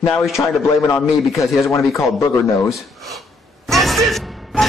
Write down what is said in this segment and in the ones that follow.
Now he's trying to blame it on me because he doesn't want to be called Booger Nose. Is this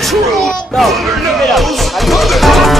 true? No, Booger keep it up. Nose.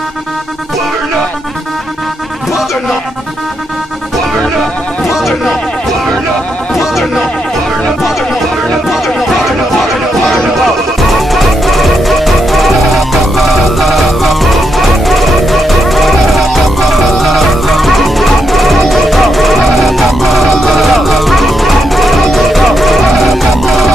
Butternut! Butternut! Butternut! Butternut! Butternut! Butternut!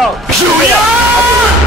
Go. Julia!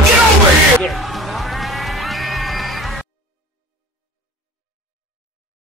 Get over here! here.